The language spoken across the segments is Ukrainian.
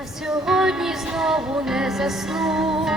Та сьогодні знову не засну,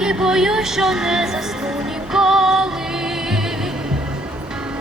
і боюсь, що не засну ніколи.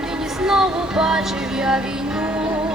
Нині знову бачив я війну,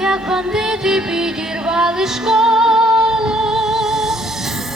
як бандити підірвали школу,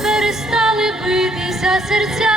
перестали битися серця,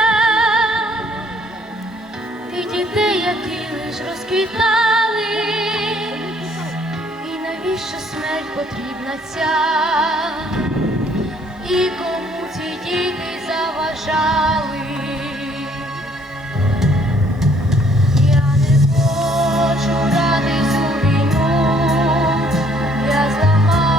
і дітей, які лиш розквітали жаль потрібна ця, і кому ці діти заважають.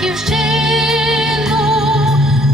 батьківщину,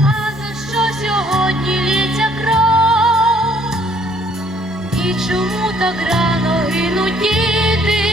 а за що сьогодні лється кров? І чому так рано гинуть діти?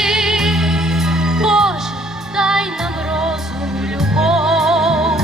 Боже, дай нам розум, любов,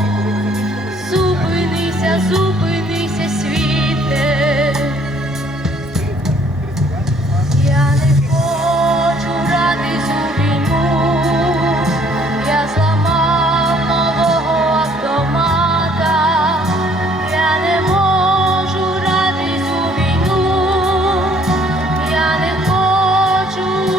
зупинися, зупинися.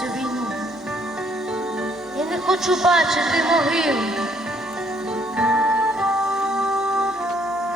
цю війну. Я не хочу бачити могил.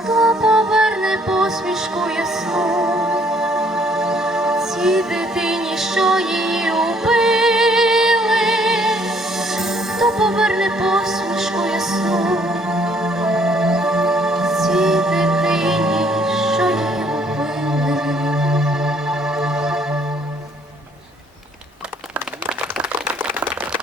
Хто поверне посмішку ясну цій дитині, що її убив?